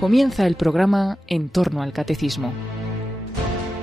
Comienza el programa En torno al catecismo.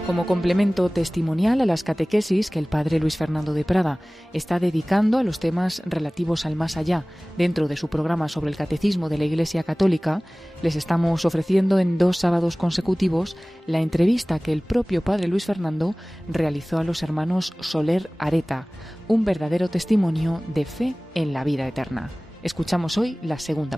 Como complemento testimonial a las catequesis que el padre Luis Fernando de Prada está dedicando a los temas relativos al más allá dentro de su programa sobre el catecismo de la Iglesia Católica, les estamos ofreciendo en dos sábados consecutivos la entrevista que el propio padre Luis Fernando realizó a los hermanos Soler Areta, un verdadero testimonio de fe en la vida eterna. Escuchamos hoy la segunda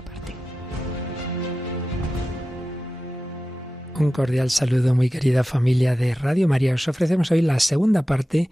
parte. Un cordial saludo, muy querida familia de Radio María. Os ofrecemos hoy la segunda parte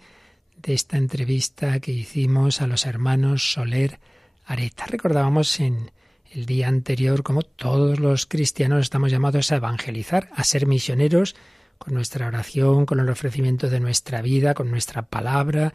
de esta entrevista que hicimos a los hermanos Soler Areta. Recordábamos en el día anterior cómo todos los cristianos estamos llamados a evangelizar, a ser misioneros con nuestra oración, con el ofrecimiento de nuestra vida, con nuestra palabra,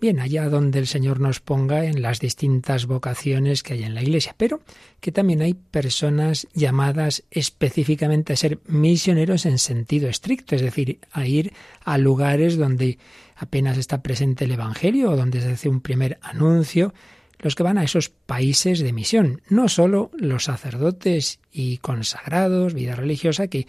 bien allá donde el Señor nos ponga en las distintas vocaciones que hay en la Iglesia, pero que también hay personas llamadas específicamente a ser misioneros en sentido estricto, es decir, a ir a lugares donde apenas está presente el Evangelio o donde se hace un primer anuncio, los que van a esos países de misión, no solo los sacerdotes y consagrados, vida religiosa, que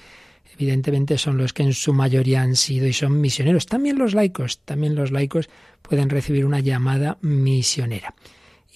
evidentemente son los que en su mayoría han sido y son misioneros. También los laicos, también los laicos pueden recibir una llamada misionera.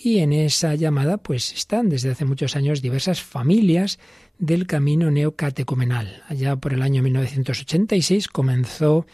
Y en esa llamada pues están desde hace muchos años diversas familias del camino neocatecumenal. Allá por el año 1986 comenzó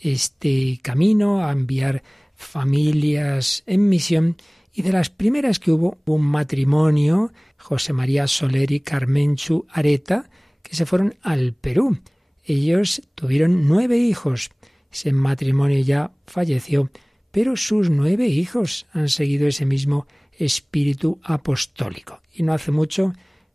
este camino a enviar familias en misión y de las primeras que hubo un matrimonio, José María Soler y Carmenchu Areta, que se fueron al Perú. Ellos tuvieron nueve hijos. Ese matrimonio ya falleció, pero sus nueve hijos han seguido ese mismo espíritu apostólico. Y no hace mucho,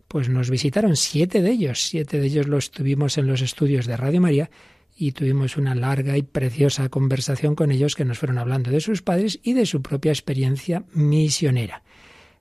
pues nos visitaron siete de ellos. Siete de ellos los tuvimos en los estudios de Radio María y tuvimos una larga y preciosa conversación con ellos que nos fueron hablando de sus padres y de su propia experiencia misionera.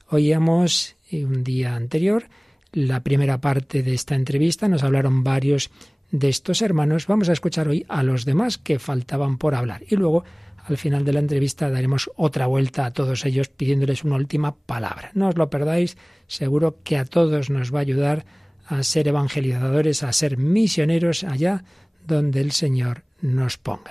Oíamos eh, un día anterior la primera parte de esta entrevista, nos hablaron varios de estos hermanos, vamos a escuchar hoy a los demás que faltaban por hablar y luego al final de la entrevista daremos otra vuelta a todos ellos pidiéndoles una última palabra. No os lo perdáis, seguro que a todos nos va a ayudar a ser evangelizadores, a ser misioneros allá donde el Señor nos ponga.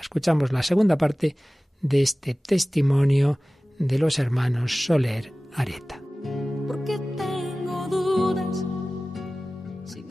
Escuchamos la segunda parte de este testimonio de los hermanos Soler Areta.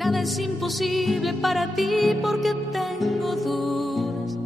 Nada es imposible para ti porque tengo dudas.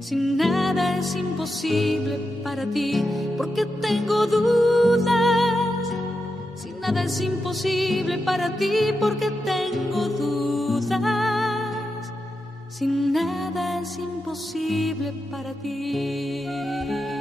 Si nada es imposible para ti porque tengo dudas. Si nada es imposible para ti porque tengo dudas. Si nada es imposible para ti.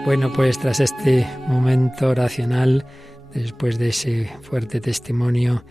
Bueno, pues tras este momento oracional, después de ese fuerte testimonio,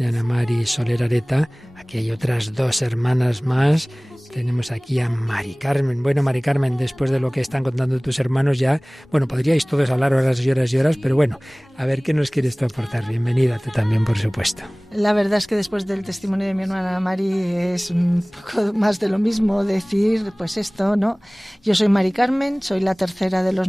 de Ana Mari Soler Areta. Aquí hay otras dos hermanas más. Tenemos aquí a Mari Carmen. Bueno, Mari Carmen, después de lo que están contando tus hermanos ya, bueno, podríais todos hablar horas y horas y horas, pero bueno, a ver qué nos quieres tú aportar. Bienvenida tú también, por supuesto. La verdad es que después del testimonio de mi hermana Mari es un poco más de lo mismo decir, pues esto, ¿no? Yo soy Mari Carmen, soy la tercera de los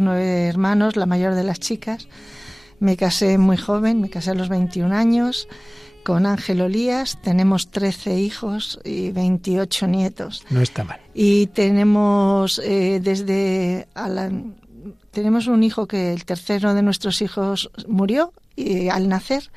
nueve hermanos, la mayor de las chicas. Me casé muy joven, me casé a los 21 años con Ángel Olías tenemos 13 hijos y 28 nietos. No está mal. Y tenemos eh, desde tenemos un hijo que el tercero de nuestros hijos murió y al nacer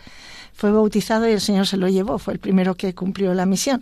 fue bautizado y el Señor se lo llevó, fue el primero que cumplió la misión.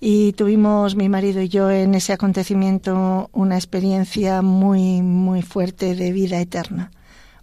Y tuvimos mi marido y yo en ese acontecimiento una experiencia muy muy fuerte de vida eterna,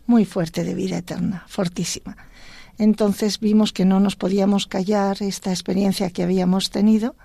muy fuerte de vida eterna, fortísima. Entonces vimos que no nos podíamos callar esta experiencia que habíamos tenido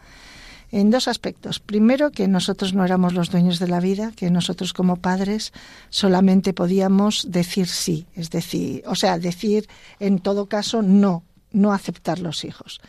en dos aspectos. Primero, que nosotros no éramos los dueños de la vida, que nosotros como padres solamente podíamos decir sí, es decir, o sea, decir en todo caso no, no aceptar los hijos.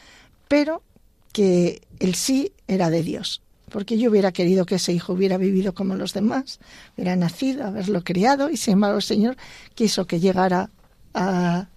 Pero que el sí era de Dios, porque yo hubiera querido que ese hijo hubiera vivido como los demás, hubiera nacido, haberlo criado, y sin embargo el Señor quiso que llegara a,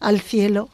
al cielo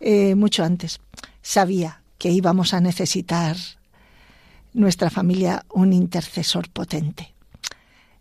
eh, mucho antes. Sabía que íbamos a necesitar nuestra familia un intercesor potente.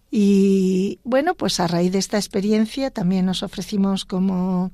Y bueno, pues a raíz de esta experiencia también nos ofrecimos como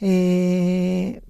eh,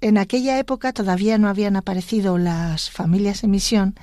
en aquella época todavía no habían aparecido las familias en misión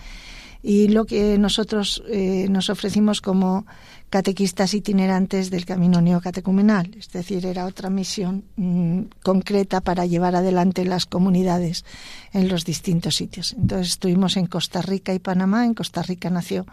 y lo que nosotros eh, nos ofrecimos como catequistas itinerantes del camino neocatecumenal, es decir, era otra misión mm, concreta para llevar adelante las comunidades en los distintos sitios. Entonces estuvimos en Costa Rica y Panamá, en Costa Rica nació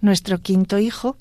nuestro quinto hijo,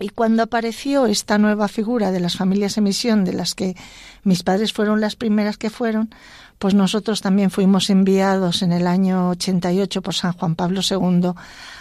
y cuando apareció esta nueva figura de las familias en misión, de las que mis padres fueron las primeras que fueron, pues nosotros también fuimos enviados en el año 88 por San Juan Pablo II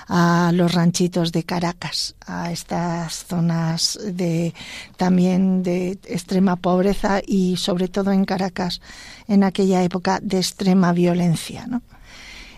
a los ranchitos de Caracas, a estas zonas de también de extrema pobreza y sobre todo en Caracas en aquella época de extrema violencia, ¿no?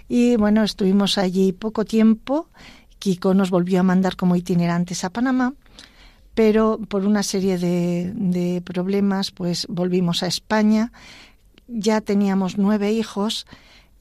Y bueno, estuvimos allí poco tiempo. Kiko nos volvió a mandar como itinerantes a Panamá pero por una serie de, de, problemas pues volvimos a España ya teníamos nueve hijos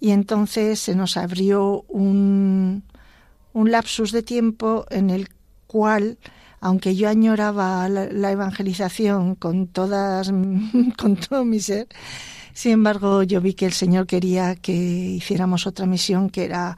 y entonces se nos abrió un, un lapsus de tiempo en el cual aunque yo añoraba la, evangelización con todas con todo mi ser sin embargo yo vi que el Señor quería que hiciéramos otra misión que era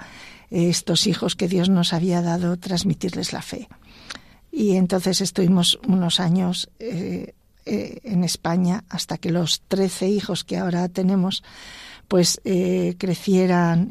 estos hijos que Dios nos había dado transmitirles la fe. Y entonces estuvimos unos años eh, eh, en España hasta que los trece hijos que ahora tenemos pues eh, crecieran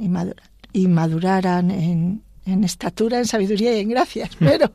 y, maduraran en, en estatura, en sabiduría y en gracia, pero,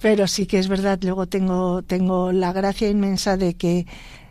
pero sí que es verdad, luego tengo, tengo la gracia inmensa de que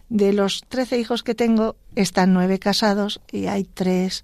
de los trece hijos que tengo, están nueve casados y hay tres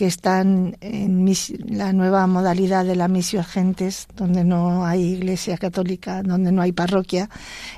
que están en la nueva modalidad de la misión gentes, donde no hay iglesia católica, donde no hay parroquia.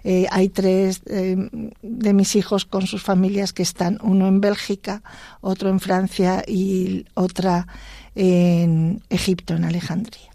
Eh, hay tres eh, de mis hijos con sus familias que están, uno en Bélgica, otro en Francia y otra en Egipto, en Alejandría.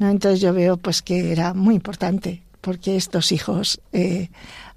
Entonces yo veo pues que era muy importante porque estos hijos eh,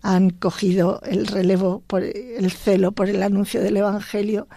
han cogido el relevo por el celo por el anuncio del Evangelio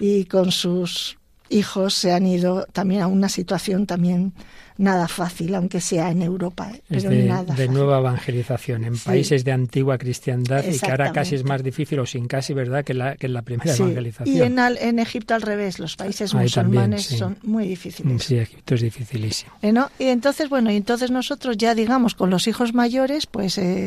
y con sus hijos se han ido también a una situación también nada fácil, aunque sea en Europa. ¿eh? Pero de, nada de nueva evangelización en países de antigua cristiandad y que ahora casi es más difícil o sin casi, ¿verdad?, que la, que la primera evangelización. Y en, en, Egipto al revés, los países musulmanes son muy difíciles. Sí, Egipto es dificilísimo. ¿Eh, no? Y entonces, bueno, y entonces nosotros ya, digamos, con los hijos mayores, pues eh,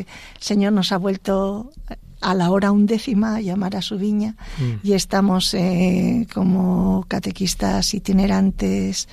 el Señor nos ha vuelto a la hora undécima a llamar a su viña mm. y estamos eh, como catequistas itinerantes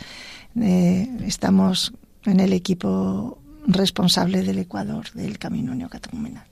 eh, estamos en el equipo responsable del Ecuador del Camino Neocatecumenal.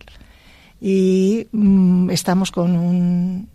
Y mm, estamos con un,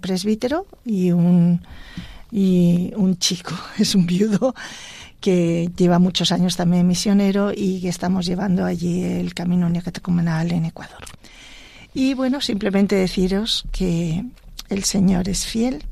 presbítero y un, y un chico, es un viudo que lleva muchos años también misionero y que estamos llevando allí el Camino Neocatecumenal en Ecuador. Y bueno, simplemente deciros que el Señor es fiel,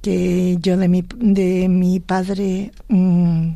que yo de mi, de mi padre mm,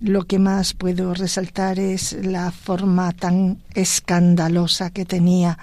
lo que más puedo resaltar es la forma tan escandalosa que tenía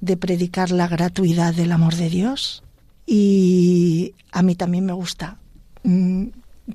de predicar la gratuidad del amor de Dios. Y a mí también me gusta mm,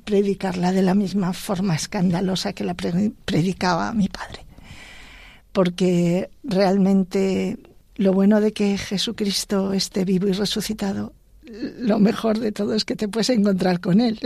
predicarla de la misma forma escandalosa que la predicaba mi padre. Porque realmente lo bueno de que Jesucristo esté vivo y resucitado lo mejor de todo es que te puedes encontrar con él.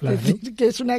que es una,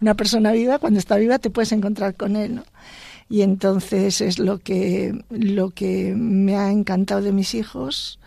una persona viva, cuando está viva te puedes encontrar con él, ¿no? Y entonces es lo que, lo que me ha encantado de mis hijos,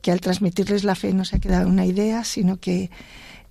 que al transmitirles la fe no se ha quedado una idea, sino que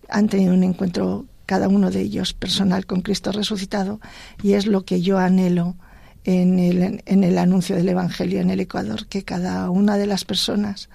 han tenido un encuentro cada uno de ellos personal con Cristo resucitado y es lo que yo anhelo en el, en el anuncio del Evangelio en el Ecuador, que cada una de las personas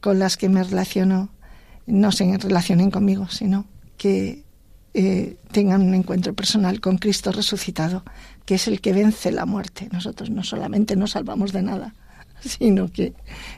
con las que me relaciono no se relacionen conmigo, sino que eh, tengan un encuentro personal con Cristo resucitado, que es el que vence la muerte. Nosotros no solamente nos salvamos de nada, sino que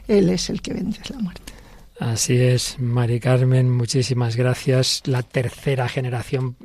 Él es el que vence la muerte. Así es, Mari Carmen, muchísimas gracias. La tercera generación,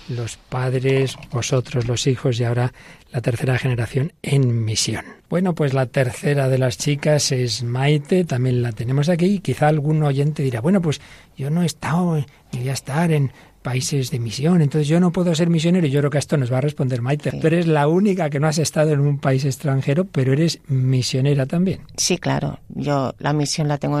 los padres, vosotros los hijos y ahora la tercera generación en misión. Bueno, pues la tercera de las chicas es Maite, también la tenemos aquí. Quizá algún oyente dirá, bueno, pues yo no he estado ni voy a estar en países de misión, entonces yo no puedo ser misionero. Y yo creo que esto nos va a responder Maite. Tú eres la única que no has estado en un país extranjero, pero eres misionera también. Sí, claro. Yo la misión la tengo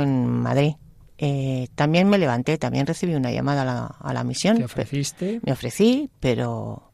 en Madrid. Eh, también me levanté, también recibí una llamada a la, a la misión. ¿Te ofreciste? Me ofrecí, pero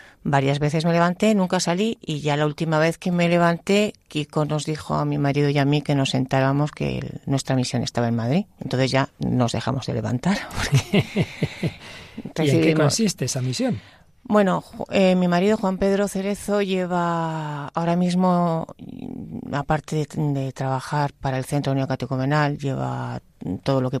varias veces me levanté, nunca salí y ya la última vez que me levanté, Kiko nos dijo a mi marido y a mí que nos sentáramos que el- nuestra misión estaba en Madrid. Entonces ya nos dejamos de levantar. porque ¿Y en qué consiste esa misión? bueno, eh, mi marido Juan Pedro Cerezo lleva ahora mismo, mm, aparte de, de trabajar para el Centro Neocatecumenal, lleva todo lo que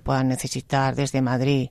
puedan necesitar desde Madrid,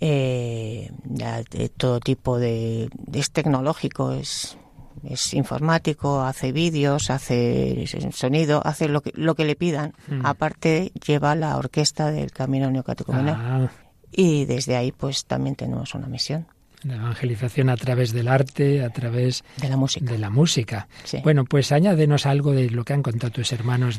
eh, de todo tipo de, es tecnológico, es, es informático, hace vídeos, hace sonido, hace lo que, lo que le pidan. Mm. Aparte lleva la orquesta del Camino Neocatecumenal Ah, y desde ahí pues también tenemos una misión la evangelización a través del arte, a través de la música. de la música. Sí. Bueno, pues añádenos algo de lo que han contado tus hermanos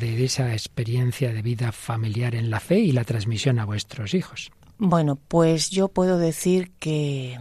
de esa experiencia de vida familiar en la fe y la transmisión a vuestros hijos. Bueno, pues yo puedo decir que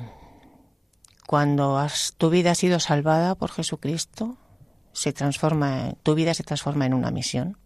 cuando has- tu vida ha sido salvada por Jesucristo, se transforma, tu vida se transforma en una misión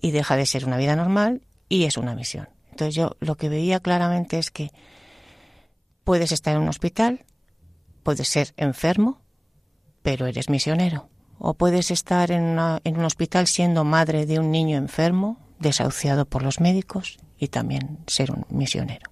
y deja de ser una vida normal y es una misión. Entonces yo lo que veía claramente es que puedes estar en un hospital, puedes ser enfermo, pero eres misionero. O puedes estar en, un hospital siendo madre de un niño enfermo, desahuciado por los médicos, y también ser un misionero.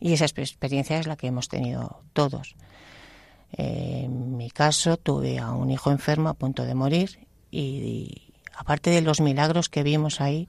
Y esa exper- experiencia es la que hemos tenido todos. Eh, en mi caso, tuve a un hijo enfermo a punto de morir y, y aparte de los milagros que vimos ahí,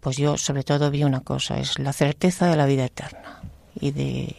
pues yo sobre todo vi una cosa, es la certeza de la vida eterna y de,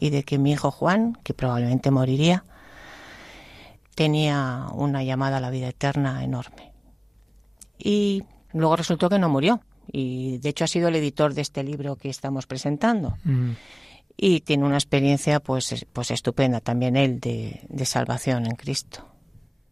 y de que mi hijo Juan, que probablemente moriría, tenía una llamada a la vida eterna enorme. Y luego resultó que no murió. Y de hecho ha sido el editor de este libro que estamos presentando. Mm, Y tiene una experiencia pues, es- pues estupenda también él de, de salvación en Cristo.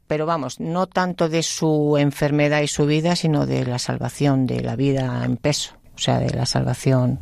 Pero vamos, no tanto de su enfermedad y su vida, sino de la salvación de la vida en peso. O sea, de la salvación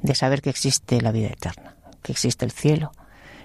de saber que existe la vida eterna, que existe el cielo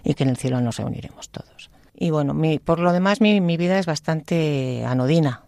y que en el cielo nos reuniremos todos. Y bueno, mi, por lo demás mi, mi vida es bastante anodina.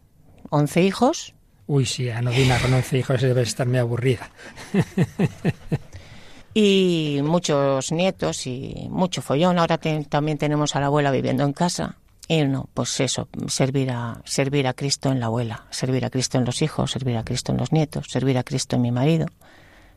Once hijos, Uy, sí, Anodina con 11 hijos debe estar muy aburrida. y muchos nietos y mucho follón. Ahora te- también tenemos a la abuela viviendo en casa. Y no, pues eso, servir a, servir a Cristo en la abuela, servir a Cristo en los hijos, servir a Cristo en los nietos, servir a Cristo en mi marido,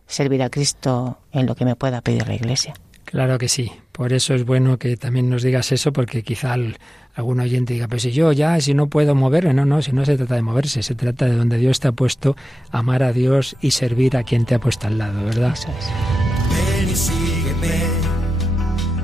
servir a Cristo en lo que me pueda pedir la iglesia. Claro que sí. Por eso es bueno que también nos digas eso, porque quizá al- algún oyente diga, pues si yo ya, si no puedo moverme, no, no, si no se trata de moverse, se trata de donde Dios te ha puesto, amar a Dios y servir a quien te ha puesto al lado, ¿verdad? Es. Ven y sígueme.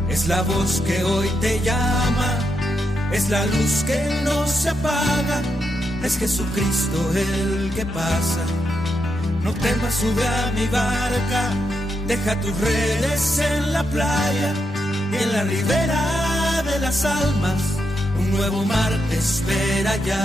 Es la voz que hoy te llama. Es la luz que no se apaga. Es Jesucristo el que pasa. No temas, sube a mi barca. Deja tus redes en la playa y en la ribera de las almas. Un nuevo mar te espera ya.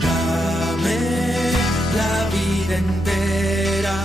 Dame la vida entera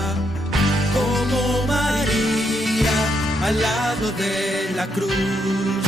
como María al lado de la cruz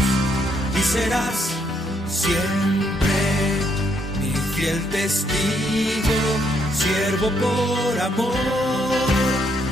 y serás siempre mi fiel testigo, siervo por amor,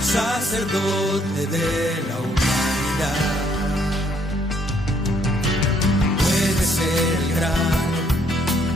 sacerdote de la humanidad. Puede ser el grano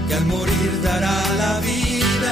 que al morir dará la vida,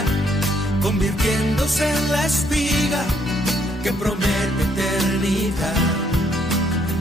convirtiéndose en la espiga que promete eternidad.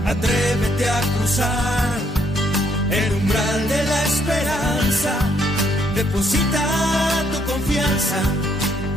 Atrévete a cruzar el umbral de la esperanza. Deposita tu confianza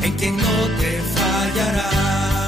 en quien no te fallará.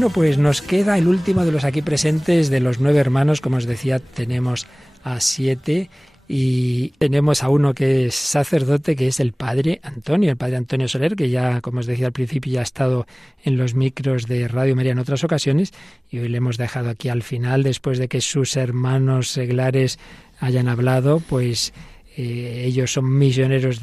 Bueno, pues nos queda el último de los aquí presentes, de los nueve hermanos, como os decía, tenemos a siete y tenemos a uno que es sacerdote, que es el padre Antonio, el padre Antonio Soler, que ya, como os decía al principio, ya ha estado en los micros de Radio María en otras ocasiones. Y hoy le hemos dejado aquí al final, después de que sus hermanos seglares hayan hablado, pues eh, ellos son misioneros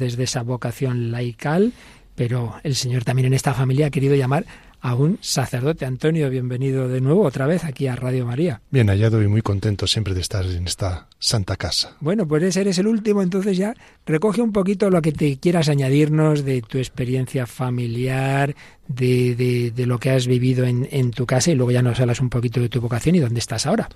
desde esa vocación laical, pero el Señor también en esta familia ha querido llamar a un sacerdote. Antonio, bienvenido de nuevo otra vez aquí a Radio María. Bien hallado y muy contento siempre de estar en esta santa casa. Bueno, pues eres el último, entonces ya recoge un poquito lo que te quieras añadirnos de tu experiencia familiar, de, de, lo que has vivido en, en, tu casa y luego ya nos hablas un poquito de tu vocación y dónde estás ahora.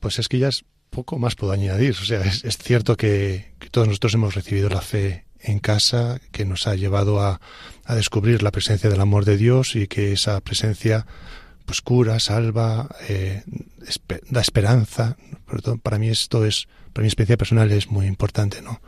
Pues es que ya es poco más puedo añadir. O sea, es, es cierto que, que todos nosotros hemos recibido la fe en casa que nos ha llevado a, a, descubrir la presencia del amor de Dios y que esa presencia pues cura, salva, eh, da esperanza. Para mí esto es, para mi experiencia personal es muy importante, ¿no?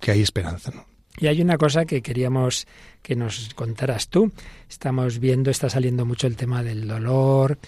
Que hay esperanza. Y hay una cosa que queríamos que nos contaras tú. Estamos viendo, está saliendo mucho el tema del dolor,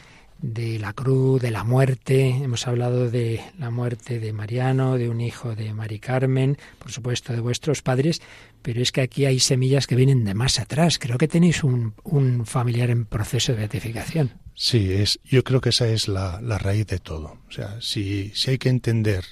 de la cruz, de la muerte. Hemos hablado de la muerte de Mariano, de un hijo de Mari Carmen, por supuesto de vuestros padres, pero es que aquí hay semillas que vienen de más atrás. Creo que tenéis un, un familiar en proceso de beatificación. Sí, es, yo creo que esa es la, la raíz de todo. O sea, si, si hay que entender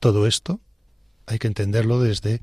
todo esto, hay que entenderlo desde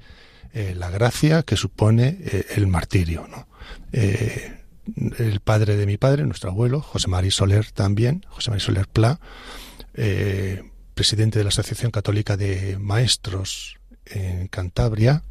eh, la gracia que supone eh, el martirio, ¿no? Eh, el padre de mi padre, nuestro abuelo, José María Soler también, José María Soler Pla, eh, presidente de la Asociación Católica de Maestros en Cantabria,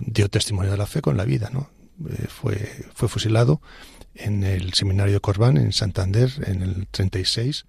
dio testimonio de la fe con la vida, ¿no? Eh, fue, fue fusilado en el seminario de Corbán, en Santander, en el 36.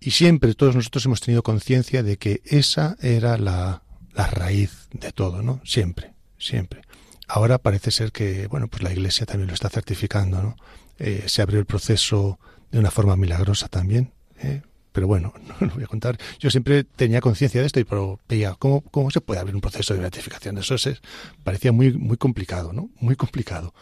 Y siempre todos nosotros hemos tenido conciencia de que esa era la, la raíz de todo, ¿no? Siempre, siempre. Ahora parece ser que, bueno, pues la Iglesia también lo está certificando, ¿no? Eh, se abrió el proceso de una forma milagrosa también, ¿eh? pero bueno, no lo voy a contar. Yo siempre tenía conciencia de esto y pero veía cómo, cómo se puede abrir un proceso de beatificación. Eso es, parecía muy, muy complicado, ¿no? Muy complicado.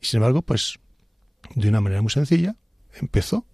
Y sin embargo, pues de una manera muy sencilla empezó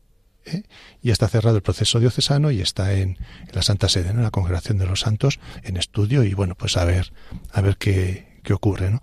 ¿eh? y está cerrado el proceso diocesano y está en, la Santa Sede, en la Congregación de los Santos, en estudio y bueno, pues a ver, a ver qué, qué ocurre, ¿no?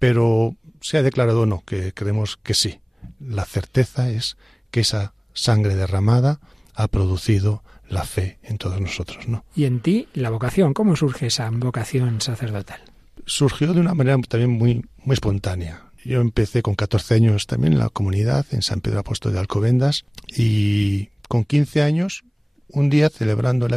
Pero se ha declarado o no, que creemos que sí. La certeza es que esa sangre derramada ha producido la fe en todos nosotros, ¿no? Y en ti, la vocación, ¿cómo surge esa vocación sacerdotal? Surgió de una manera también muy, muy espontánea. Yo empecé con 14 años también en la comunidad, en San Pedro Apóstol de Alcobendas, y con 15 años, un día celebrando la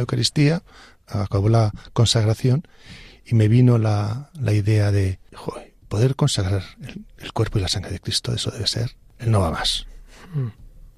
Eucaristía, acabó la consagración, y me vino la, la idea de, joder, poder consagrar el, el, cuerpo y la sangre de Cristo, eso debe ser, él no va más. Mm.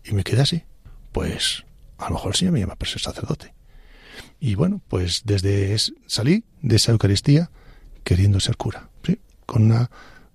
Y me quedé así. Pues a lo mejor el Señor me llama para ser sacerdote. Y bueno, pues desde es, salí de esa Eucaristía queriendo ser cura, ¿sí? con, una,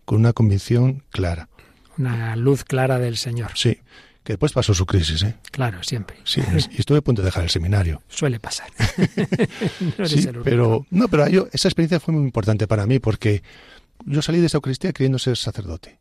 con una convicción clara. Una luz clara del Señor. Sí, que después pasó su crisis, ¿eh? Claro, siempre. Sí, y estuve a punto de dejar el seminario. Suele pasar. no sí, pero no, pero yo, esa experiencia fue muy importante para mí porque yo salí de esa Eucaristía queriendo ser sacerdote.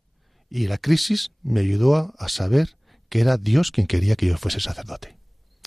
Y la crisis me ayudó a, a, saber que era Dios quien quería que yo fuese sacerdote.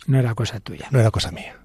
No era cosa tuya. No era cosa mía.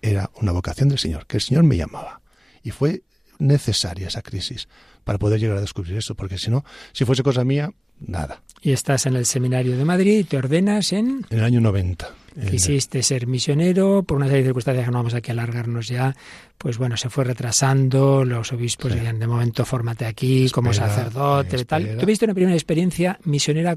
Era una vocación del Señor, que el Señor me llamaba. Y fue necesaria esa crisis para poder llegar a descubrir eso, porque si no, si fuese cosa mía, nada. Y estás en el seminario de Madrid y te ordenas en... En el año 90. Quisiste ser misionero, por una serie de circunstancias que no vamos aquí a alargarnos ya, pues bueno, se fue retrasando, los obispos sí. decían, de momento fórmate aquí espera, como sacerdote y tal. Tuviste una primera experiencia misionera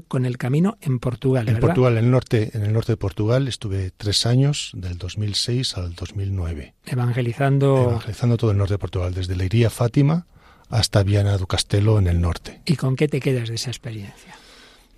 con el camino en Portugal, En ¿verdad? Portugal, en el norte, en el norte de Portugal, estuve tres años, del 2006 al 2009. Evangelizando... Evangelizando todo el norte de Portugal, desde Leiría, Fátima, hasta Viana do Castelo en el norte. ¿Y con qué te quedas de esa experiencia?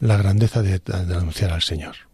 La grandeza de, de anunciar al Señor.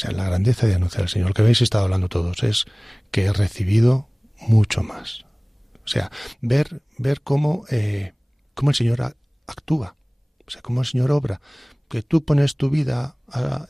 O sea, la grandeza de anunciar al Señor. Que habéis estado hablando todos es que he recibido mucho más. O sea, ver, ver cómo, eh, cómo el Señor actúa. O sea, cómo el Señor obra. Que tú pones tu vida a,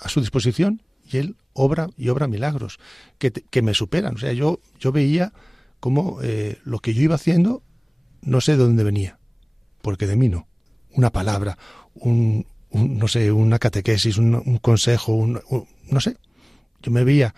a su disposición y Él obra y obra milagros que, que me superan. O sea, yo, yo veía cómo eh, lo que yo iba haciendo no sé de dónde venía, porque de mí no. Una palabra, un, no sé, una catequesis, un, consejo, un, no sé. Yo me veía,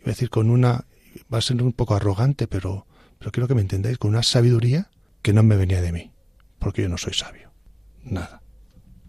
iba a decir, con una, va a ser un poco arrogante, pero, pero quiero que me entendáis, con una sabiduría que no me venía de mí, porque yo no soy sabio, nada.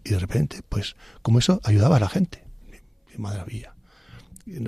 Y de repente, pues, como eso ayudaba a la gente, qué maravilla.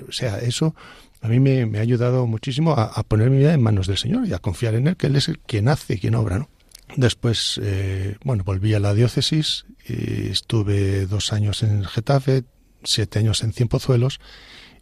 O sea, eso a mí me, ha ayudado muchísimo a, poner mi vida en manos del Señor y a confiar en Él, que Él es el quien hace y quien obra, ¿no? Después, eh, bueno, volví a la diócesis, y estuve dos años en Getafe, siete años en Cienpozuelos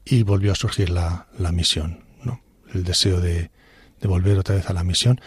y volvió a surgir la, la misión, ¿no? El deseo de, de, volver otra vez a la misión.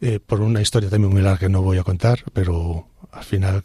Eh, por una historia también muy larga que no voy a contar, pero al final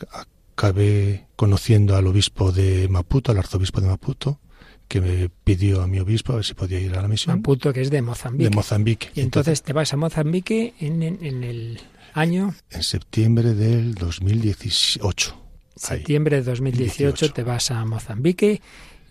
acabé conociendo al obispo de Maputo, al arzobispo de Maputo, que me pidió a mi obispo a ver si podía ir a la misión. Maputo, que es de Mozambique. De Mozambique. Y entonces, te vas a Mozambique en, en, el año... En septiembre del 2018. Septiembre de 2018 te vas a Mozambique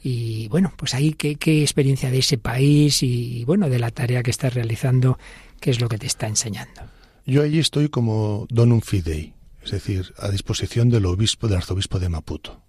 y bueno, pues ahí ¿qué, qué experiencia de ese país y bueno, de la tarea que estás realizando, qué es lo que te está enseñando. Yo allí estoy como donum fidei, es decir, a disposición del obispo, del arzobispo de Maputo.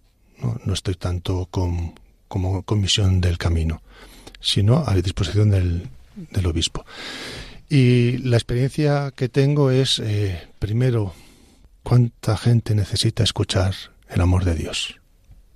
No, no estoy tanto con, como comisión del camino, sino a disposición del, del obispo. Y la experiencia que tengo es, eh, primero, cuánta gente necesita escuchar el amor de Dios,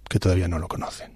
que todavía no lo conocen.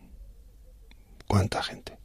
Cuánta gente.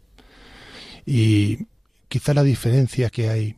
Y quizá la diferencia que hay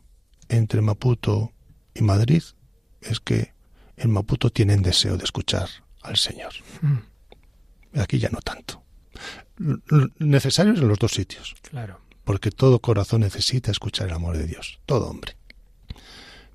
entre Maputo y Madrid es que en Maputo tienen deseo de escuchar al Señor. Mm. Aquí ya no tanto necesarios en los dos sitios. Claro. Porque todo corazón necesita escuchar el amor de Dios, todo hombre.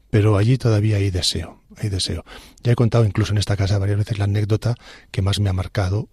Pero allí todavía hay deseo, hay deseo. Ya he contado incluso en esta casa varias veces la anécdota que más me ha marcado,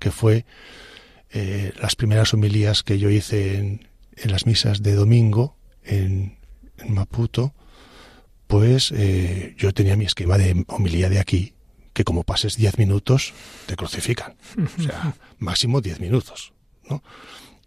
que fue eh, las primeras homilías que yo hice en, en las misas de domingo en, Maputo, pues eh, yo tenía mi esquema de homilía de aquí, que como pases diez minutos te crucifican. O sea, máximo diez minutos. ¿no?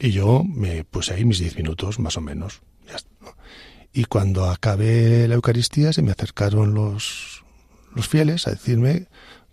Y yo me puse ahí mis diez minutos, más o menos. Y cuando acabé la Eucaristía se me acercaron los, los fieles a decirme,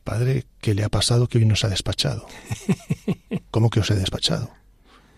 Padre, ¿qué le ha pasado que hoy nos ha despachado? ¿Cómo que os he despachado?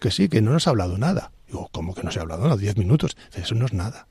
Que sí, que no nos ha hablado nada. Digo, ¿cómo que no se ha hablado nada? Diez minutos. Eso no es nada.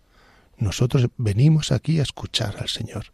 Nosotros venimos aquí a escuchar al Señor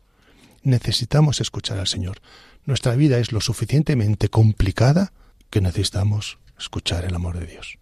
necesitamos escuchar al Señor. Nuestra vida es lo suficientemente complicada que necesitamos escuchar el amor de Dios.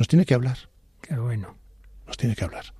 Nos tiene que hablar. Qué bueno. Nos tiene que hablar.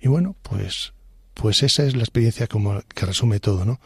Y bueno, pues, pues esa es la experiencia como que resume todo, ¿no?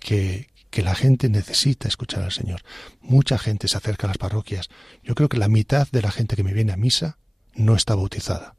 Que, que la gente necesita escuchar al Señor. Mucha gente se acerca a las parroquias. Yo creo que la mitad de la gente que me viene a misa no está bautizada.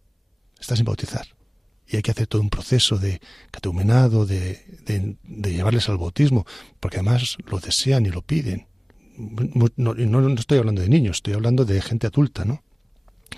Está sin bautizar y hay que hacer todo un proceso de catecumenado, de, de, llevarles al bautismo, porque además lo desean y lo piden. No, no, estoy hablando de niños, estoy hablando de gente adulta, ¿no?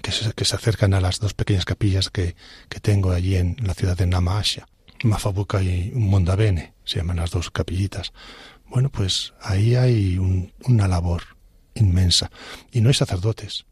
Que se, que se acercan a las dos pequeñas capillas que, que tengo allí en la ciudad de Namasha, Mafabuca y Mondabene, se llaman las dos capillitas. Bueno, pues ahí hay una labor inmensa. Y no hay sacerdotes.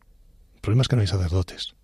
El problema es que no hay sacerdotes.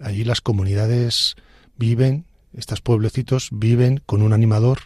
Allí las comunidades viven, estos pueblecitos viven con un animador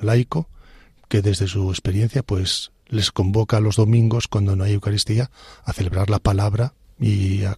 laico que desde su experiencia pues les convoca los domingos cuando no hay Eucaristía a celebrar la palabra y a,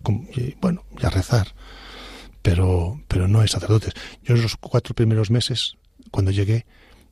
bueno, y rezar. Pero, pero no hay sacerdotes. Yo en los cuatro primeros meses, cuando llegué,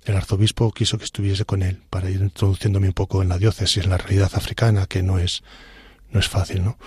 el arzobispo quiso que estuviese con él para ir introduciéndome un poco en la diócesis, en la realidad africana, que no es, no es fácil, ¿no?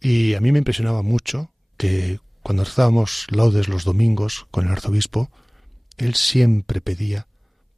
Y a mí me impresionaba mucho que cuando rezábamos laudes los domingos con el arzobispo, él siempre pedía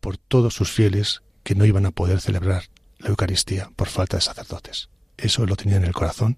por todos sus fieles que no iban a poder celebrar la Eucaristía por falta de sacerdotes. Eso lo tenía en el corazón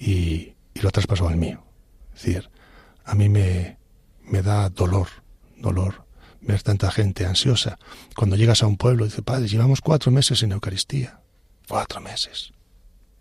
y, lo traspasó al mío. Es decir, a mí me, me da dolor, dolor ver tanta gente ansiosa. Cuando llegas a un pueblo, dice, Padre, llevamos cuatro meses en Eucaristía. Cuatro meses.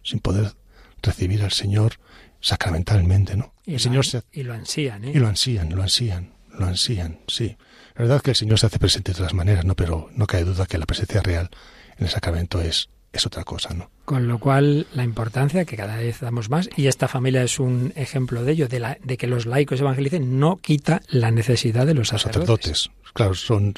Sin poder recibir al Señor sacramentalmente, ¿no? Y, el Señor se... y lo ansían, ¿eh? Y lo ansían, lo ansían, lo ansían, sí. La verdad es que el Señor se hace presente de otras maneras, ¿no? Pero no cabe duda que la presencia real en el sacramento es, es otra cosa, ¿no? Con lo cual, la importancia que cada vez damos más, y esta familia es un ejemplo de ello, de, la, de que los laicos evangelicen, no quita la necesidad de los sacerdotes. sacerdotes. Claro, son,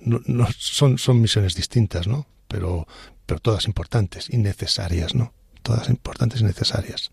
no, son, son misiones distintas, ¿no? Pero, pero todas importantes y necesarias, ¿no? Todas importantes y necesarias.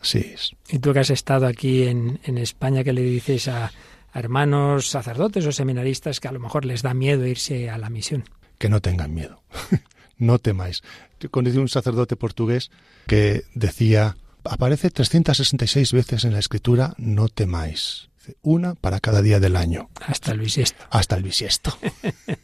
Así es. Y tú que has estado aquí en, en España, ¿qué le dices a, a hermanos sacerdotes o seminaristas que a lo mejor les da miedo irse a la misión? Que no tengan miedo. no temáis. Conocí un sacerdote portugués que decía, aparece 366 veces en la escritura, no temáis. Una para cada día del año. Hasta el bisiesto. Hasta el bisiesto.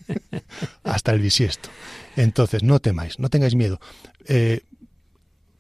Hasta el bisiesto. Entonces, no temáis, no tengáis miedo. Eh,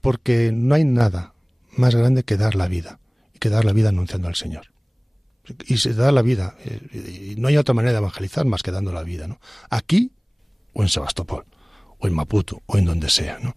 porque no hay nada más grande que dar la vida. Y que dar la vida anunciando al Señor. Y se da la vida. Eh, y no hay otra manera de evangelizar más que dando la vida. ¿no? Aquí o en Sebastopol o en Maputo o en donde sea. ¿no?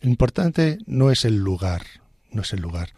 Lo importante no es el lugar, no es el lugar,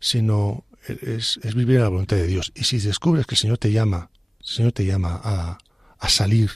sino es, vivir a la voluntad de Dios. Y si descubres que el Señor te llama, Señor te llama a, a salir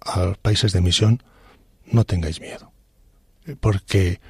a países de misión, no tengáis miedo. Porque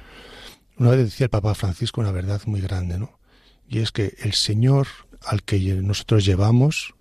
una vez decía el Papa Francisco una verdad muy grande, ¿no? Y es que el Señor al que nosotros llevamos,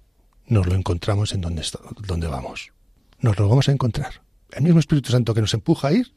nos lo encontramos en donde, está, donde vamos. Nos lo vamos a encontrar. El mismo Espíritu Santo que nos empuja a ir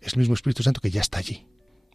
es el mismo Espíritu Santo que ya está allí.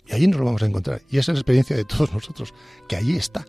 Y allí nos lo vamos a encontrar. Y esa es la experiencia de todos nosotros, que allí está,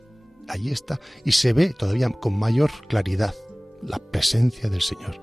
allí está. Y se ve todavía con mayor claridad la presencia del Señor,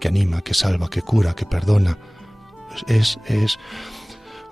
que anima, que salva, que cura, que perdona. Es, es,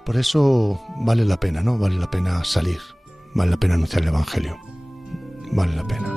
por eso vale la pena, ¿no? Vale la pena salir, vale la pena anunciar el Evangelio, vale la pena.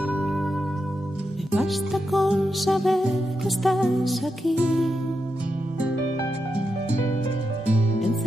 Me basta con saber que estás aquí,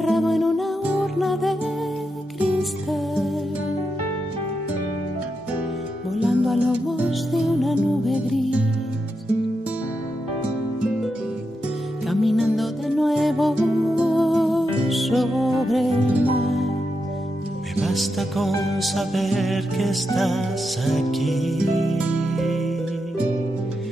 encerrado en una urna de cristal, volando a lomos de una nube gris, caminando de nuevo sobre el mar. Me basta con saber que estás aquí.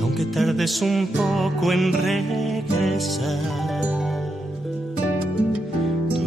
Aunque tardes un poco en regresar.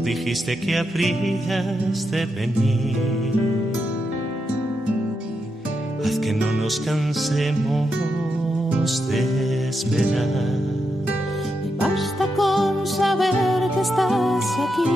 Dijiste que habrías de venir. Haz que no nos cansemos de esperar. Basta con saber que estás aquí.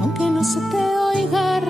Aunque no se te oiga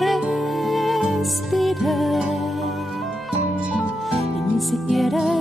respirar. Y ni siquiera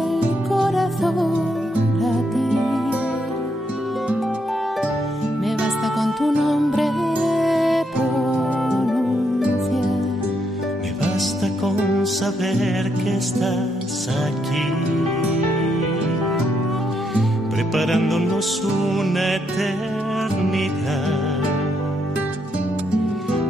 una eternidad.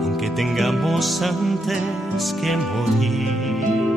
Aunque tengamos antes que morir,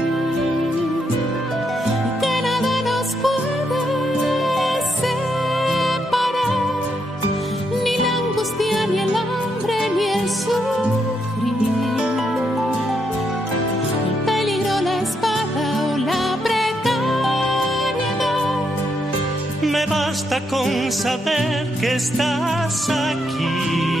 saber que estás aquí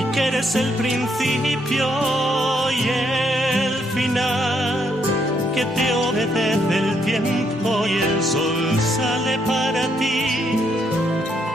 y que eres el principio y el final, que te obedece el tiempo y el sol sale para ti,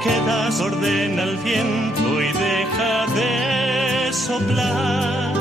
que das orden al viento y deja de soplar.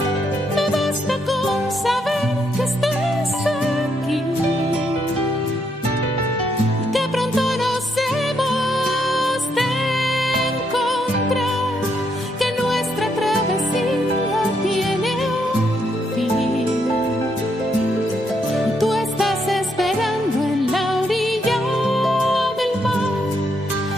Me basta con saber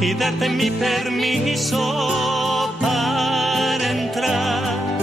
y darte mi permiso para entrar,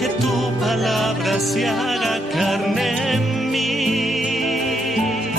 que tu palabra se haga carne en mí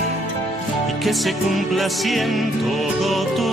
y que se cumpla en todo tu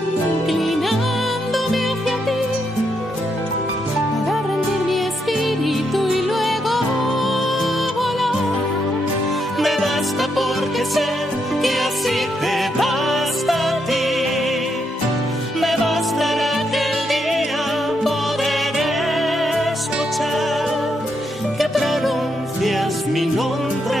mi nombre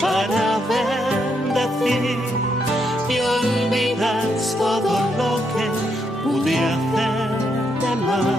para bendecir y olvidas todo lo que pude mal.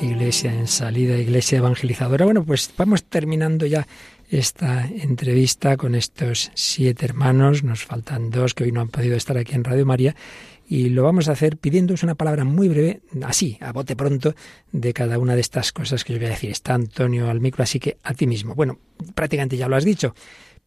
Iglesia en salida, iglesia evangelizadora. Bueno, pues vamos terminando ya esta entrevista con estos siete hermanos. Nos faltan dos que hoy no han podido estar aquí en Radio María y lo vamos a hacer pidiéndoos una palabra muy breve, así, a bote pronto, de cada una de estas cosas que yo voy a decir. Está Antonio al micro, así que a ti mismo. Bueno, prácticamente ya lo has dicho,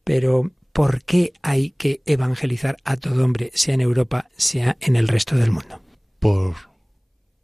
pero ¿por qué hay que evangelizar a todo hombre, sea en Europa, sea en el resto del mundo? Por,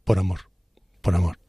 por amor, por amor.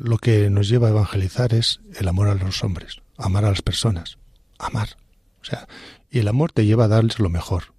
lo que nos lleva a evangelizar es el amor a los hombres, amar a las personas, amar. O sea, y el amor te lleva a darles lo mejor,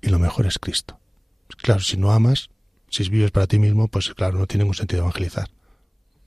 y lo mejor es Cristo. Claro, si no amas, si vives para ti mismo, pues claro, no tiene ningún sentido evangelizar.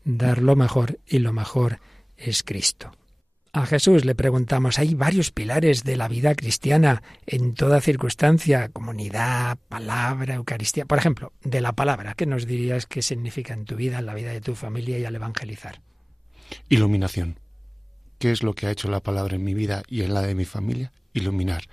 Dar lo mejor y lo mejor es Cristo. A Jesús le preguntamos, hay varios pilares de la vida cristiana en toda circunstancia, comunidad, palabra, Eucaristía. Por ejemplo, de la palabra, ¿qué nos dirías que significa en tu vida, en la vida de tu familia y al evangelizar? Iluminación. ¿Qué es lo que ha hecho la palabra en mi vida y en la de mi familia? Iluminar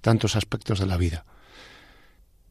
tantos aspectos de la vida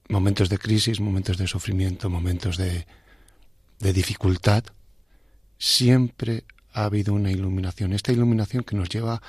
momentos de crisis, momentos de sufrimiento, momentos de, de dificultad, siempre ha habido una iluminación. Esta iluminación que nos lleva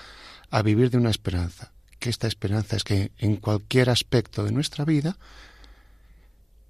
a vivir de una esperanza. Que esta esperanza es que en cualquier aspecto de nuestra vida,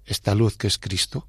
esta luz que es Cristo,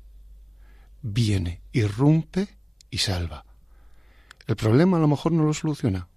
viene, irrumpe y salva. El problema a lo mejor no lo soluciona,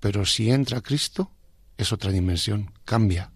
pero si entra Cristo, es otra dimensión, cambia,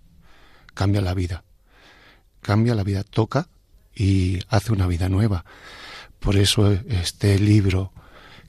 cambia la vida cambia la vida, toca y hace una vida nueva. Por eso este libro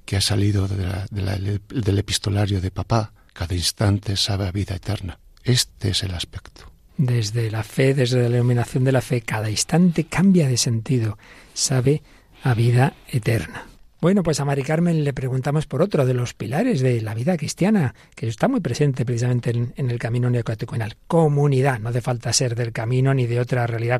que ha salido del epistolario de papá, cada instante sabe a vida eterna. Este es el aspecto. Desde la fe, desde la iluminación de la fe, cada instante cambia de sentido, sabe a vida eterna. Bueno, pues a Mari Carmen le preguntamos por otro de los pilares de la vida cristiana, que está muy presente precisamente en, el camino neocatecumenal. Comunidad. No hace falta ser del camino ni de otra realidad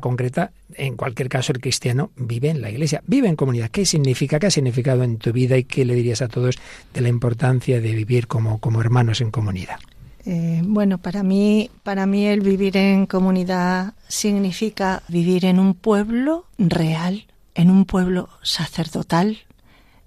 concreta. En cualquier caso, el cristiano vive en la iglesia, vive en comunidad. ¿Qué significa? ¿Qué ha significado en tu vida y qué le dirías a todos de la importancia de vivir como, como hermanos en comunidad? Eh, bueno, para mí, para mí el vivir en comunidad significa vivir en un pueblo real, en un pueblo sacerdotal,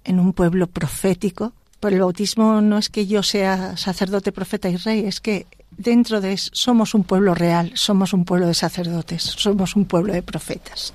en un pueblo profético. Por el bautismo no es que yo sea sacerdote, profeta y rey, es que dentro de eso somos un pueblo real, somos un pueblo de sacerdotes, somos un pueblo de profetas.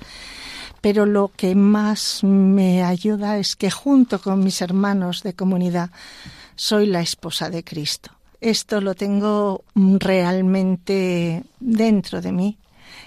Pero lo que más me ayuda es que junto con mis hermanos de comunidad soy la esposa de Cristo. Esto lo tengo realmente dentro de mí.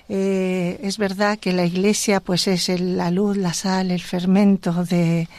Eh, es verdad que la Iglesia pues es la luz, la sal, el fermento de,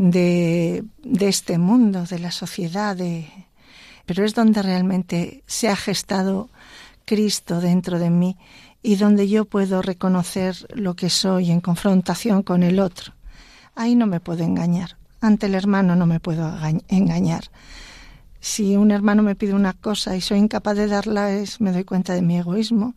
de, este mundo, de la sociedad, de, pero es donde realmente se ha gestado Cristo dentro de mí y donde yo puedo reconocer lo que soy en confrontación con el otro. Ahí no me puedo engañar. Ante el hermano no me puedo engañar. Si un hermano me pide una cosa y soy incapaz de darla, es me doy cuenta de mi egoísmo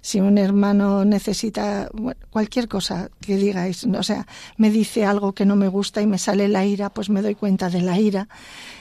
si un hermano necesita cualquier cosa que digáis, o sea, me dice algo que no me gusta y me sale la ira, pues me doy cuenta de la ira.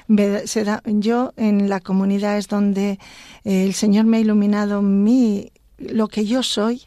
yo en la comunidad es donde eh, el Señor me ha iluminado mi, lo que yo soy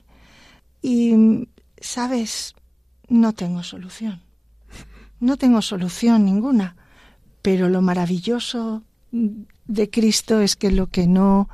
y, sabes, no tengo solución. No tengo solución ninguna, pero lo maravilloso de Cristo es que lo que no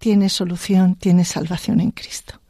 tiene solución, tiene salvación en Cristo.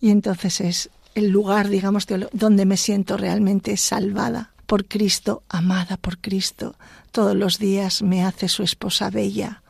Y entonces es el lugar, digamos, donde me siento realmente salvada por Cristo, amada por Cristo. Todos los días me hace su esposa bella,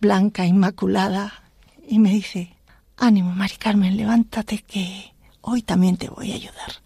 blanca, inmaculada, y me dice, ánimo, Mari Carmen, levántate que hoy también te voy a ayudar,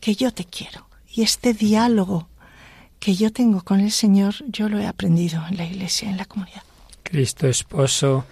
que yo te quiero. Y este diálogo que yo tengo con el Señor, yo lo he aprendido en la iglesia, en la comunidad. Cristo esposo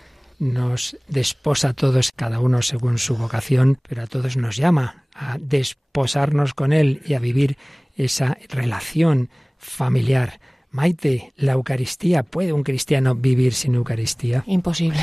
nos desposa a todos, cada uno según su vocación, pero a todos nos llama a desposarnos con Él y a vivir esa relación familiar. Maite, la Eucaristía, ¿puede un cristiano vivir sin Eucaristía? Imposible,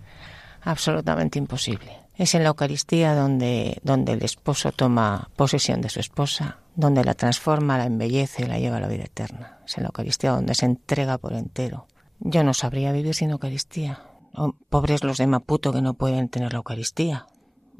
absolutamente imposible. Es en la Eucaristía donde, donde el esposo toma posesión de su esposa, donde la transforma, la embellece, la lleva a la vida eterna. Es en la Eucaristía donde se entrega por entero. Yo no sabría vivir sin Eucaristía. Oh, pobres los de Maputo que no pueden tener la Eucaristía.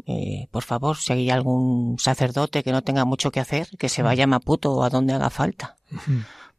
eh, por favor, si hay algún sacerdote que no tenga mucho que hacer, que se vaya a Maputo o a donde haga falta,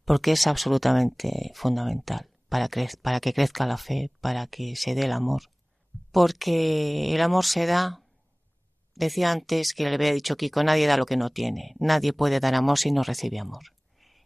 porque es absolutamente fundamental para, para que crezca la fe, para que se dé el amor. Porque el amor se da, decía antes que le había dicho Kiko, nadie da lo que no tiene, nadie puede dar amor si no recibe amor.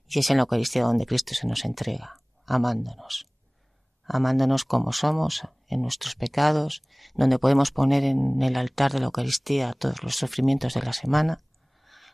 Y es en la Eucaristía donde Cristo se nos entrega, amándonos amándonos como somos, en nuestros pecados, donde podemos poner en el altar de la Eucaristía todos los sufrimientos de la semana,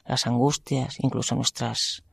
las angustias, incluso nuestras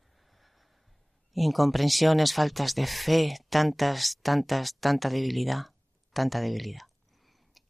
incomprensiones, faltas de fe, tantas, tantas, tanta debilidad, tanta debilidad.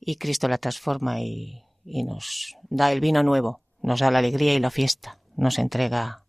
Y Cristo la transforma y, nos da el vino nuevo, nos da la alegría y la fiesta, nos entrega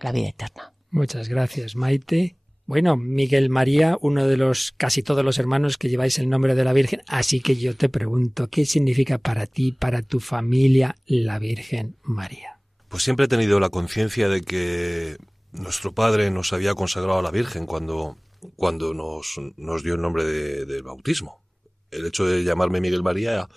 la vida eterna. Muchas gracias, Maite. Bueno, Miguel María, uno de los casi todos los hermanos que lleváis el nombre de la Virgen, así que yo te pregunto, ¿qué significa para ti, para tu familia, la Virgen María? Pues siempre he tenido la conciencia de que nuestro Padre nos había consagrado a la Virgen cuando, cuando nos, nos dio el nombre de, del bautismo. El hecho de llamarme Miguel María,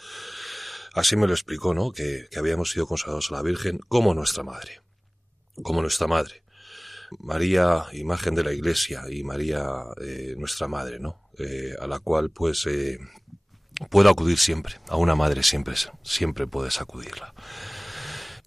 así me lo explicó, ¿no? Que, que habíamos sido consagrados a la Virgen como nuestra madre. Como nuestra madre. María, imagen de la Iglesia, y María, eh, nuestra madre, ¿no? Eh, a la cual, pues, eh, puedo acudir siempre. A una madre siempre, siempre puedes acudirla.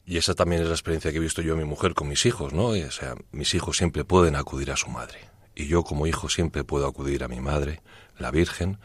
Y esa también es la experiencia que he visto yo en mi mujer con mis hijos, ¿no? O sea, mis hijos siempre pueden acudir a su madre. Y yo como hijo siempre puedo acudir a mi madre, la Virgen,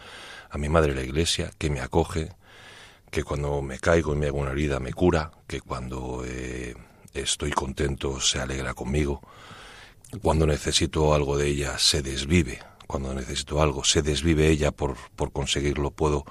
a mi madre la Iglesia, que me acoge, que cuando me caigo y me hago una herida me cura, que cuando estoy contento se alegra conmigo, cuando necesito algo de ella, se desvive. Cuando necesito algo, se desvive ella por, por conseguirlo. Puedo,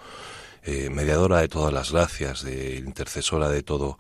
eh, mediadora de todas las gracias, de intercesora de todo,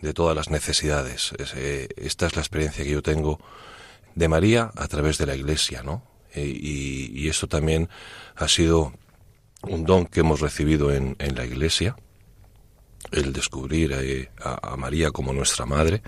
de todas las necesidades. Eh, esta es la experiencia que yo tengo de María a través de la Iglesia, ¿no? Eh, y, y, esto también ha sido un don que hemos recibido en, en la Iglesia, el descubrir a, a María como nuestra madre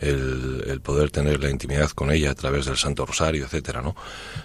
el, poder tener la intimidad con ella a través del Santo Rosario, etcétera, ¿no?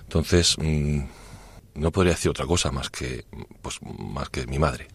Entonces, mm, no podría decir otra cosa más que, pues, más que mi madre.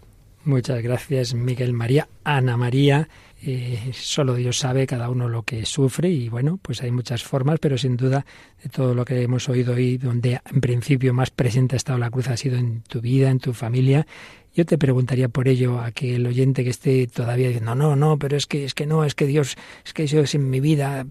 Muchas gracias, Miguel María. Ana María, eh, solo Dios sabe cada uno lo que sufre y bueno, pues hay muchas formas, pero sin duda de todo lo que hemos oído hoy, donde en principio más presente ha estado la cruz, ha sido en tu vida, en tu familia yo te preguntaría por ello a que el oyente que esté todavía diciendo, no, no, pero es que, es que no, es que Dios, es que Dios en mi vida,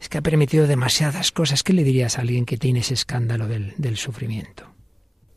es que ha permitido demasiadas cosas. ¿Qué le dirías a alguien que tiene ese escándalo del, del sufrimiento?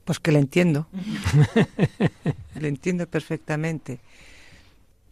Pues que le entiendo. le entiendo perfectamente.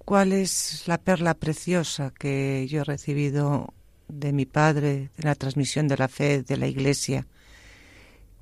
¿Cuál es la perla preciosa que yo he recibido de mi padre, de la transmisión de la fe de la Iglesia?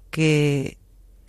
Que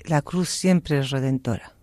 la cruz siempre es redentora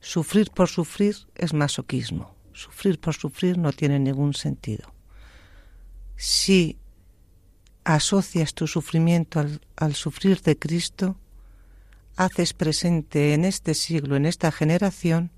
Sufrir por sufrir es masoquismo. Sufrir por sufrir no tiene ningún sentido. Si asocias tu sufrimiento al, sufrir de Cristo, haces presente en este siglo, en esta generación,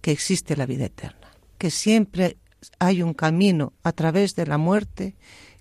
que existe la vida eterna, que siempre hay un camino a través de la muerte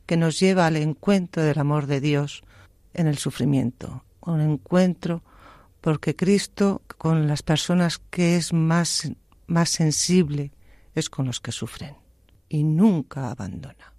que nos lleva al encuentro del amor de Dios en el sufrimiento, un encuentro porque Cristo con las personas que es más, más sensible es con los que sufren y nunca abandona.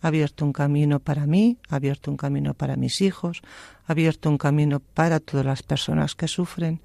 Ha abierto un camino para mí, ha abierto un camino para mis hijos, ha abierto un camino para todas las personas que sufren,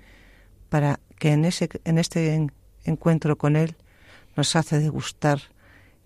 para que en, ese, en este encuentro con Él nos hace degustar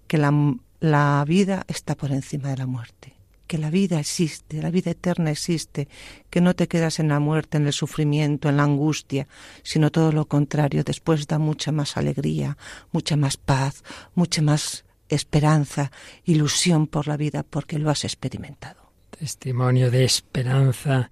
que la, la vida está por encima de la muerte que la vida existe, la vida eterna existe, que no te quedas en la muerte, en el sufrimiento, en la angustia, sino todo lo contrario, después da mucha más alegría, mucha más paz, mucha más esperanza, ilusión por la vida, porque lo has experimentado. Testimonio de esperanza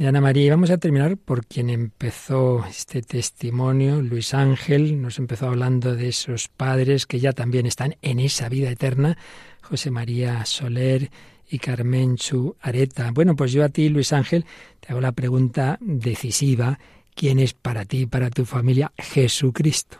de Ana María. Y vamos a terminar por quien empezó este testimonio, Luis Ángel, nos empezó hablando de esos padres que ya también están en esa vida eterna, José María Soler y Carmenchu Areta. Bueno, pues yo a ti, Luis Ángel, te hago la pregunta decisiva. ¿Quién es para ti, para tu familia, Jesucristo?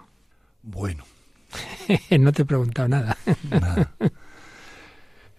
Bueno. no te he preguntado nada. nada.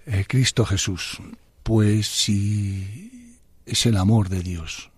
Eh, Cristo Jesús, pues si es el amor de Dios,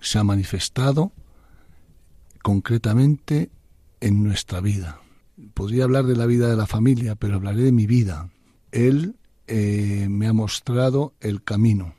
se ha manifestado concretamente en nuestra vida. podría hablar de la vida de la familia, pero hablaré de mi vida. Él eh, me ha mostrado el camino,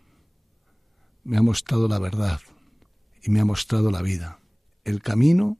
me ha mostrado la verdad y me ha mostrado la vida. El camino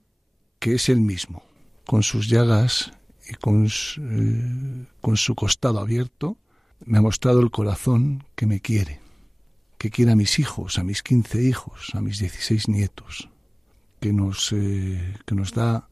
que es el mismo, con sus llagas y con eh, con su costado abierto, me ha mostrado el corazón que me quiere, que quiere a mis hijos, a mis quince hijos, a mis dieciséis nietos, que nos, eh, que nos da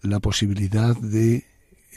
la posibilidad de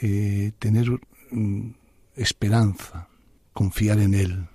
eh, tener mm, esperanza, confiar en Él.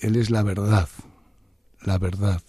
Él es la verdad, la verdad,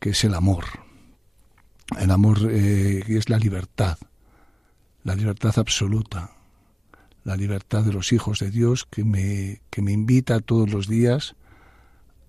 que es el amor. El amor eh, es la libertad, la libertad absoluta, la libertad de los hijos de Dios que me, que me invita todos los días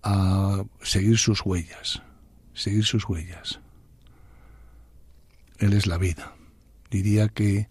a seguir sus huellas, seguir sus huellas. Él es la vida. Diría que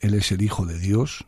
Él es el Hijo de Dios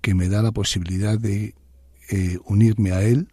que me da la posibilidad de eh, unirme a Él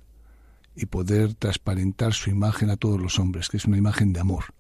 y poder transparentar su imagen a todos los hombres, que es una imagen de amor,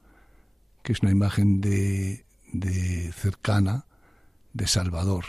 que es una imagen de, de cercana, de Salvador,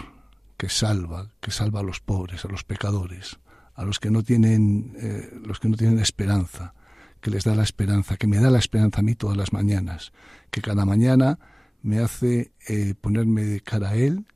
que salva, que salva a los pobres, a los pecadores, a los que no tienen, eh, los que no tienen esperanza, que les da la esperanza, que me da la esperanza a mí todas las mañanas, que cada mañana me hace eh, ponerme de cara a Él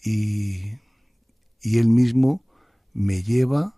y, y Él mismo me lleva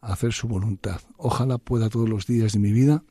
a hacer su voluntad. Ojalá pueda todos los días de mi vida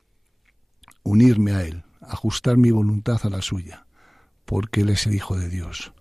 unirme a Él, ajustar mi voluntad a la suya, porque Él es el Hijo de Dios.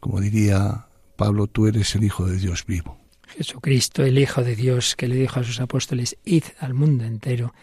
Como diría Pablo, tú eres el Hijo de Dios vivo. Jesucristo, el Hijo de Dios, que le dijo a sus apóstoles, id al mundo entero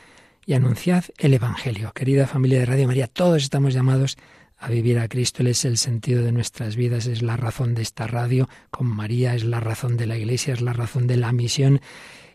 y anunciad el Evangelio. Querida familia de Radio María, todos estamos llamados a vivir a Cristo. Él es el sentido de nuestras vidas, es la razón de esta radio. Con María es la razón de la Iglesia, es la razón de la misión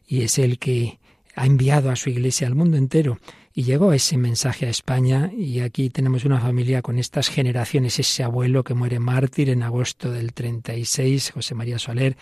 y es el que ha enviado a su Iglesia al mundo entero. Y llegó ese mensaje a España y aquí tenemos una familia con estas generaciones, ese abuelo que muere mártir en agosto del 36, José María Soler,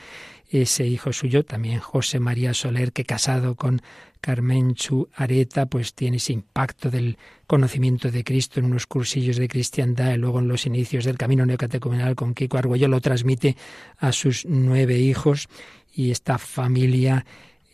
ese hijo suyo, también José María Soler, que casado con Carmen Chu Areta, pues tiene ese impacto del conocimiento de Cristo en unos cursillos de cristiandad y luego en los inicios del camino neocatecumenal con Kiko Argüello lo transmite a sus nueve hijos. Y esta familia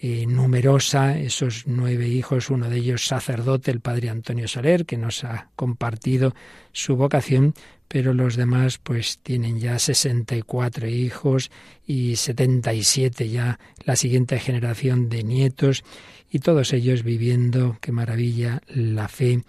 eh, numerosa, esos nueve hijos, uno de ellos sacerdote, el padre Antonio Soler, que nos ha compartido su vocación, pero los demás pues tienen ya 64 hijos y 77 ya la siguiente generación de nietos y todos ellos viviendo, qué maravilla, la fe,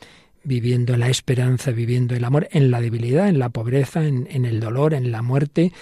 viviendo la esperanza, viviendo el amor en la debilidad, en la pobreza, en, en el dolor, en la muerte,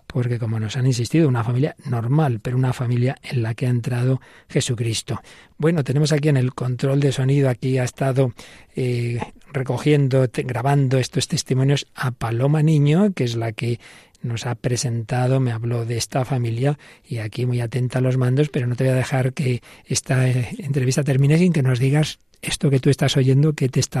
porque como nos han insistido, una familia normal, pero una familia en la que ha entrado Jesucristo. Bueno, tenemos aquí en el control de sonido, aquí ha estado eh, recogiendo, grabando estos testimonios a Paloma Niño, que es la que nos ha presentado, me habló de esta familia y aquí muy atenta a los mandos, pero no te voy a dejar que esta eh, entrevista termine sin que nos digas esto que tú estás oyendo, ¿qué te está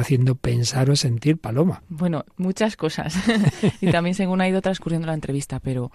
haciendo pensar o sentir, Paloma? Bueno, muchas cosas. y también según ha ido transcurriendo la entrevista, pero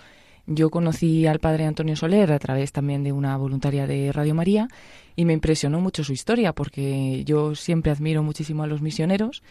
yo conocí al padre Antonio Soler a través también de una voluntaria de Radio María y me impresionó mucho su historia porque yo siempre admiro muchísimo a los misioneros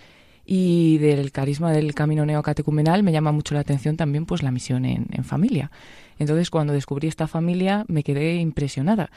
y del carisma del camino neocatecumenal me llama mucho la atención también pues la misión en, en familia. Entonces cuando descubrí esta familia me quedé impresionada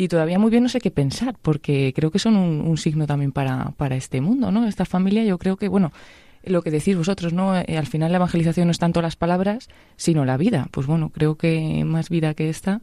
y todavía muy bien no sé qué pensar, porque creo que son un, signo también para, para este mundo, ¿no? Esta familia yo creo que, bueno, lo que decís vosotros, ¿no? Eh, al final la evangelización no es tanto las palabras, sino la vida. Pues bueno, creo que más vida que esta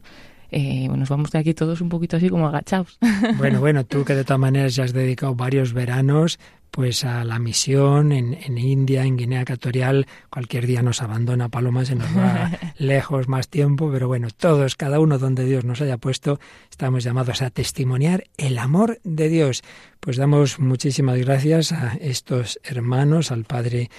eh, bueno, nos vamos de aquí todos un poquito así como agachados. Bueno, bueno, tú que de todas maneras ya has dedicado varios veranos pues a la misión en, en, India, en Guinea Ecuatorial. Cualquier día nos abandona Paloma, se nos va lejos más tiempo, pero bueno, todos, cada uno donde Dios nos haya puesto, estamos llamados a testimoniar el amor de Dios. Pues damos muchísimas gracias a estos hermanos, al Padre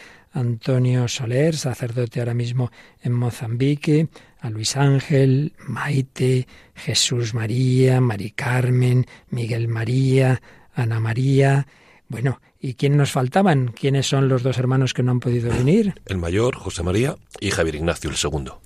Antonio Soler, sacerdote ahora mismo en Mozambique, a Luis Ángel, Maite, Jesús María, Mari Carmen, Miguel María, Ana María. Bueno, ¿y quién nos faltaban? ¿Quiénes son los dos hermanos que no han podido venir? El mayor, José María, y Javier Ignacio, el segundo.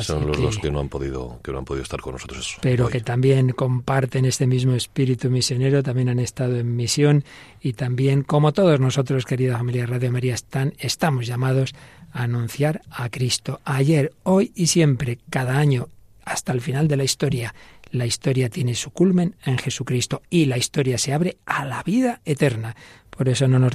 Son los dos que no han podido que no han podido estar con nosotros. Pero que también comparten este mismo espíritu misionero, también han estado en misión y también, como todos nosotros, querida familia Radio María, están, estamos llamados a anunciar a Cristo ayer, hoy y siempre, cada año, hasta el final de la historia. La historia tiene su culmen en Jesucristo y la historia se abre a la vida eterna. Por eso no nos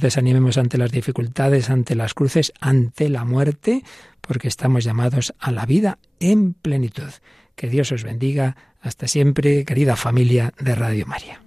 desanimemos ante las dificultades, ante las cruces, ante la muerte, porque estamos llamados a la vida en plenitud. Que Dios os bendiga. Hasta siempre, querida familia de Radio María.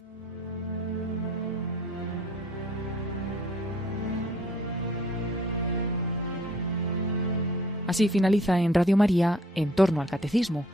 Así finaliza en Radio María en torno al catecismo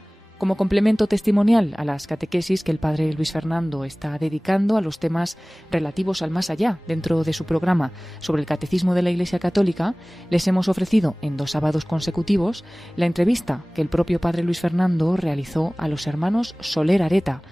como complemento testimonial a las catequesis que el padre Luis Fernando está dedicando a los temas relativos al más allá dentro de su programa sobre el catecismo de la Iglesia Católica, les hemos ofrecido en dos sábados consecutivos la entrevista que el propio padre Luis Fernando realizó a los hermanos Soler Areta,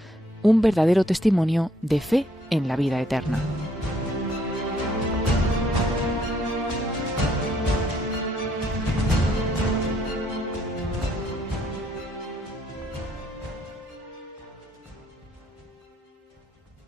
un verdadero testimonio de fe en la vida eterna.